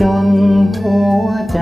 จนหัวใจ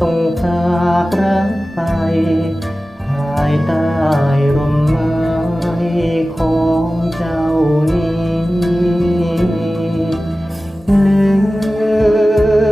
ต้องจากรัไปภายใต้ร่มไม้ของเจ้านี้ลื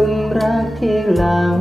มรักที่หลัง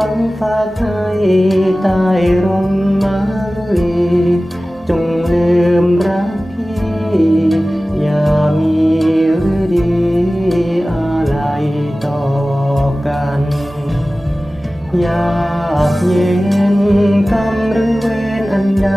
ฝันฝากให้ใต้ร่มมาลุลีจงลืมรักพี่ อย่ามีหรือดีอะไรต่อกัน อยากเย็นกรรมหรือเวรอันใด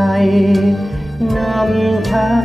นำชัก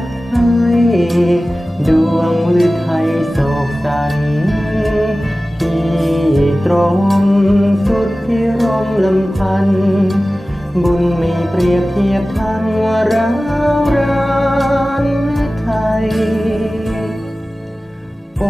ตรงสุดที่ร่มลำพัน บุญมีเปรียบเทียบทันว่าร้าวรานไทย โอ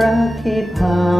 รักที่ผ่า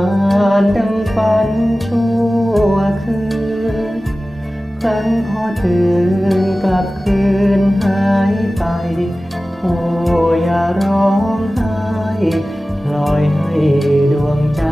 นดังฝันชั่วคืนครั้นพอตื่นกลับคืน ลอยให้ดวงใจ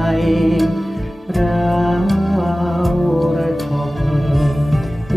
ร้าวระทม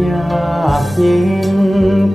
อยากเย็น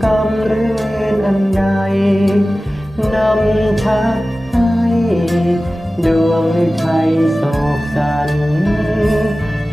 กรรมหรือเวรอันใดนำชักให้ดวงในไทยโศกสัน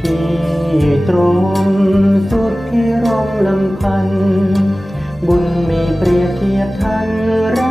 ที่ตรงสุดที่ร่มลำพัน บุญมีเปรียบเทียบทันร้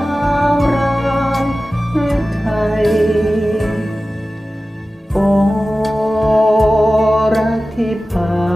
ที่ผ่า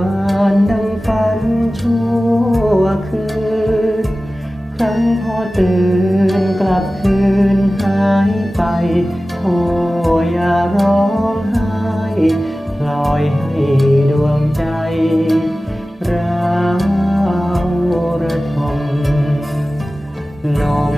นดังฝันชั่วคืน ครั้นพอตื่นกลับคืนหายไปโอ้อย่าร้องไห้ปล่อยให้ดวงใจร้าวระทมลม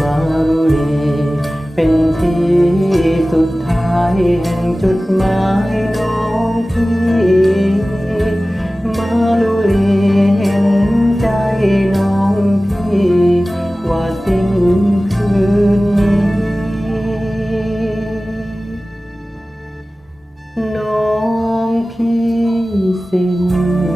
มารุลีเป็นที่สุดท้ายแห่งจุด